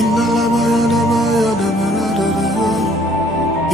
İnna la ba ya da ba ya da ba da da da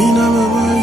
İnna la ba ya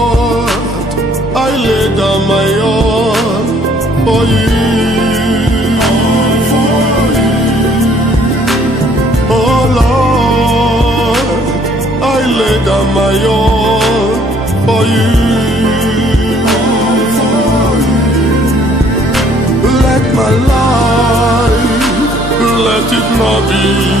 Nabi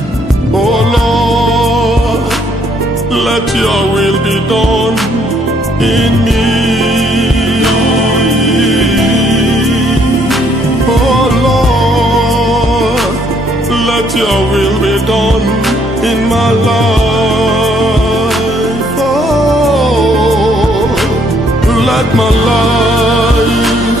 let my life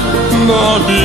not be.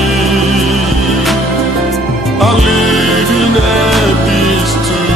a living in too.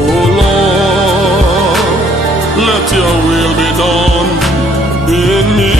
Oh Lord, let your will be done in me.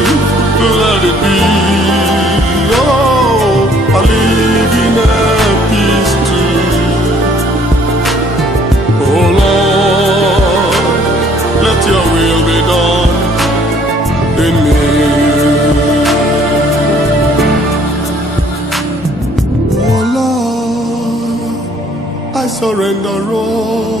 surrender all.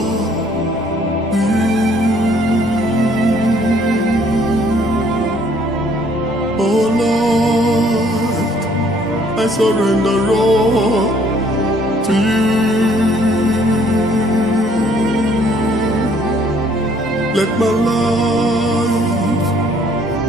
Mm. Oh Lord, I surrender all to you. Let my life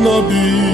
not be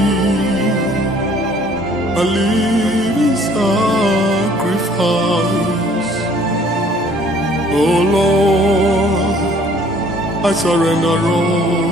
I surrender all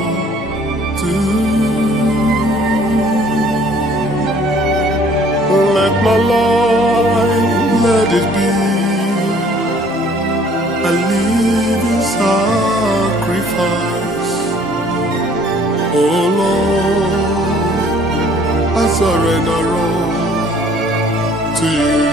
to you. Let my life, let it be. I live in sacrifice. Oh Lord, I surrender all to you.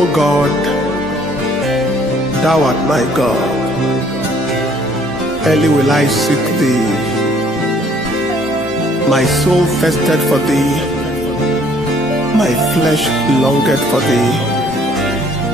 O God, thou art my God. Early will I seek thee. My soul thirsted for thee. My flesh longed for thee.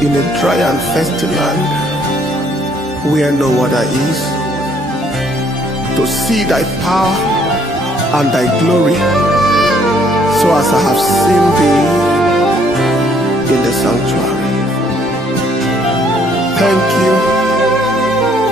In a dry and thirsty land where no water is. To see thy power and thy glory, so as I have seen thee in the sanctuary. Thank you,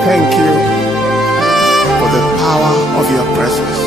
thank you for the power of your presence.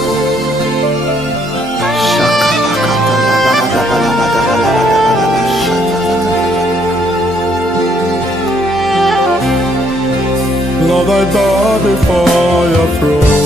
Lord, I bow before your throne.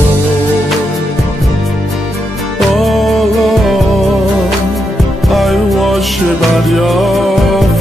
Oh Lord, I worship at your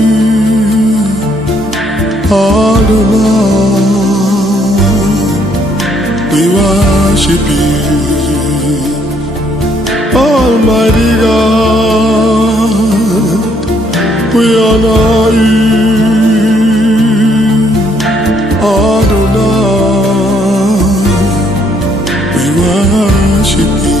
worship you.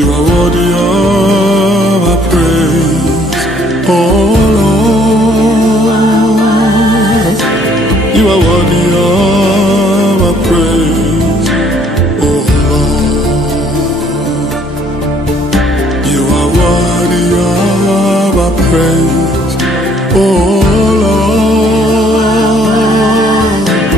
You are worthy of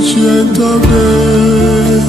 ancient of days,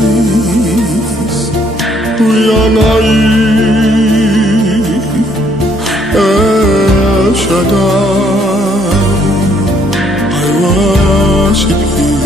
we are naive, El Shaddai, I worship you,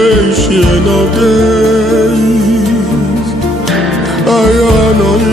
ancient of days, I honor you.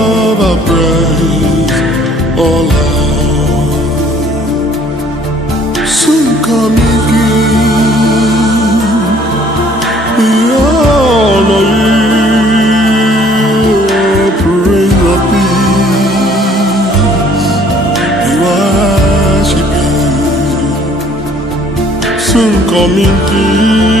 You, soon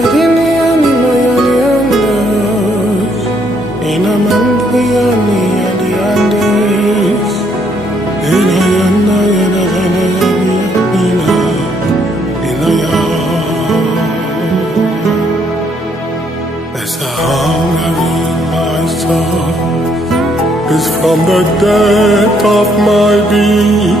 depth of my being.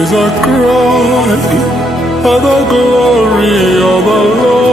Is a cry for the glory of the Lord.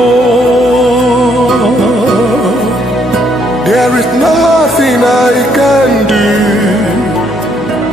There is nothing I can do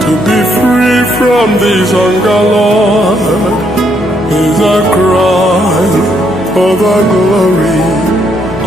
to be free from this hunger, Lord. Is a cry for the glory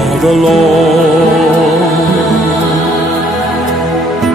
of the Lord.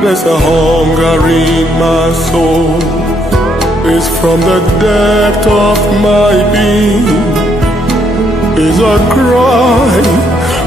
There's a hunger in my soul. It's from the depth of my being. Is a cry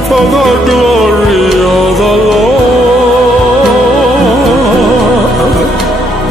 for the glory of the Lord.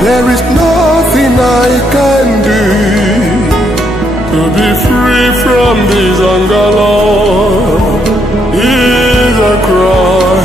There is nothing I can do to be free from this hunger, Lord. Is a cry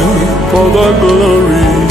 for the glory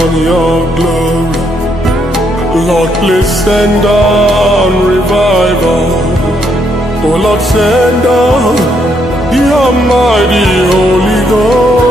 down your glory. Lord, please send down revival. Oh Lord, send down your mighty Holy Ghost.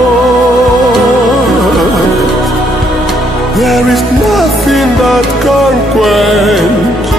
There is nothing that can quench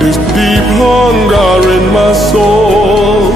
this deep hunger in my soul,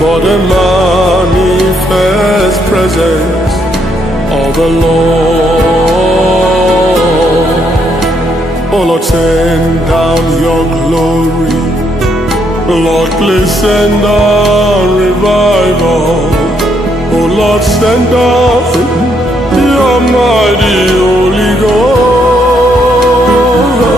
but the manifest presence of the Lord. Oh Lord, send down your glory. Lord, please send down revival. Oh Lord, send down your mighty Holy Ghost.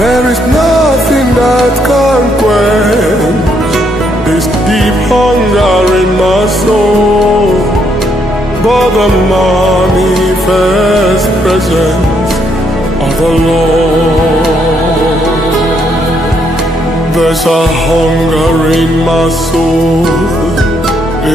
There is nothing that can quench this deep hunger in my soul, but the manifest presence of the Lord. There's a hunger in my soul,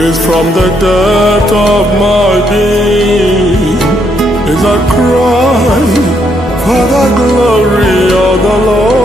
is from the depth of my being, is a cry for the glory of the Lord.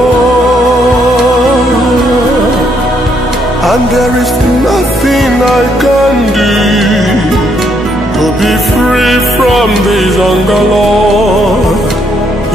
And there is nothing I can do be free from this hunger, Lord.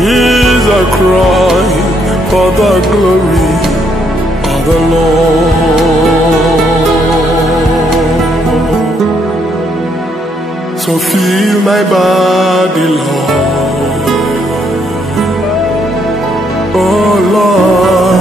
Is a cry for the glory of the Lord. So feel my body, Lord. Oh Lord,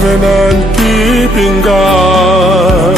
Covenant keeping God.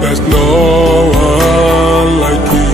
There's no one like you.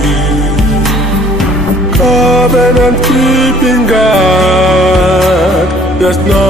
Covenant keeping God. There's no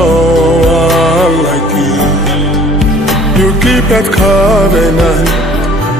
one like you. You keep that covenant.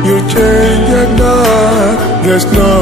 You change it not. There's no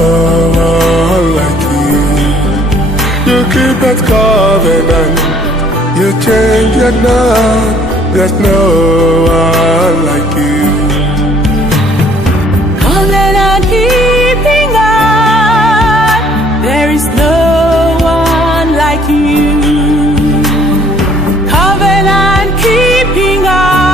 one like you. You keep that covenant. You change it not. There's no one like you.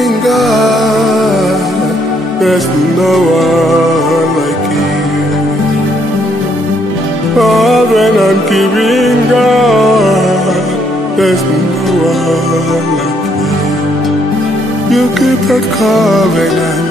Keeping God. There's no one like you. Covenant keeping God. There's no one like you. You keep that covenant.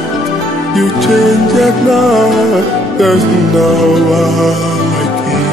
You change it now. There's no one like you.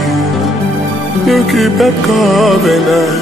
You keep that covenant.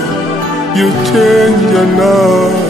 You change it now.